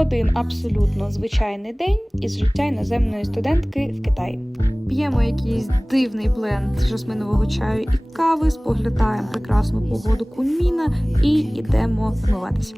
Один абсолютно звичайний день із життя іноземної студентки в Китаї. П'ємо якийсь дивний бленд жасминового чаю і кави, споглядаємо прекрасну погоду куньміна і йдемо вмиватися.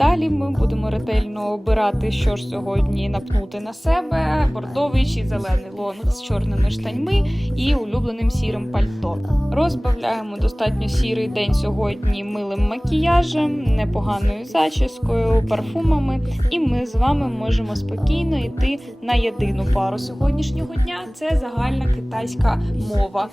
Далі ми будемо ретельно обирати, що ж сьогодні напнути на себе: бордовий чи зелений лонг з чорними штаньми і улюбленим сірим пальто. Розбавляємо достатньо сірий день сьогодні милим макіяжем, непоганою зачіскою, парфумами, і ми з вами можемо спокійно йти на єдину пару сьогоднішнього дня. Це загальна китайська мова,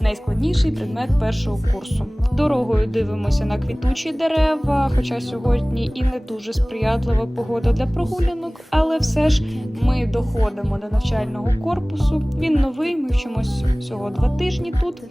найскладніший предмет першого курсу. Дорогою дивимося на квітучі дерева, хоча сьогодні і не дуже сприятлива погода для прогулянок, але все ж ми доходимо до навчального корпусу. Він новий. Ми вчимось всього два тижні тут.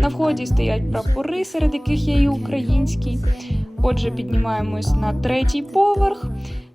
На вході стоять прапори, серед яких є і український. Отже, піднімаємось на третій поверх,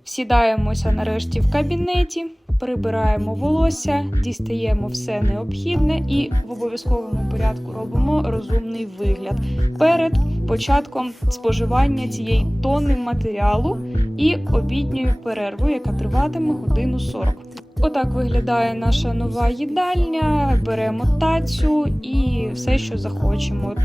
сідаємося нарешті в кабінеті, прибираємо волосся, дістаємо все необхідне і в обов'язковому порядку робимо розумний вигляд перед початком споживання цієї тонни матеріалу і обідньою перервою, яка триватиме годину 40. Отак виглядає наша нова їдальня. Беремо тацю і все, що захочемо. От,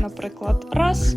наприклад, раз,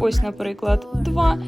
ось, наприклад, два.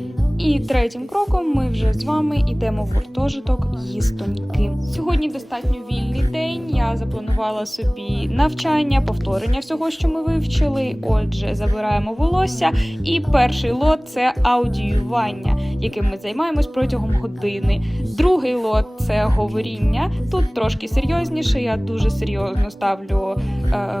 І третім кроком ми вже з вами йдемо в гуртожиток їстоньки. Сьогодні достатньо вільний день. Я запланувала собі навчання, повторення всього, що ми вивчили. Отже, забираємо волосся. І перший лот це аудіювання, яким ми займаємось протягом години. Другий лот це говоріння. Тут трошки серйозніше. Я дуже серйозно ставлю е,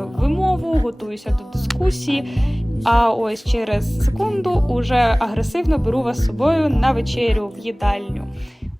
вимову, готуюся до дискусії. А ось через секунду уже агресивно беру вас з собою на вечерю в їдальню.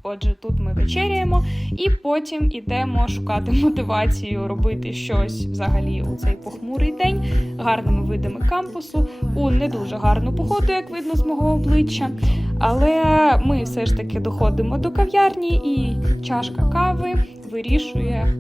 Отже, тут ми вечеряємо, і потім ідемо шукати мотивацію робити щось взагалі у цей похмурий день гарними видами кампусу у не дуже гарну погоду, як видно з мого обличчя. Але ми все ж таки доходимо до кав'ярні, і чашка кави вирішує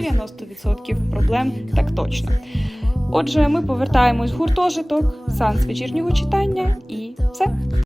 90% проблем так точно. Отже, ми повертаємось в гуртожиток, санс вечірнього читання і все.